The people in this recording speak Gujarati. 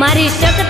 મારી શક્તિ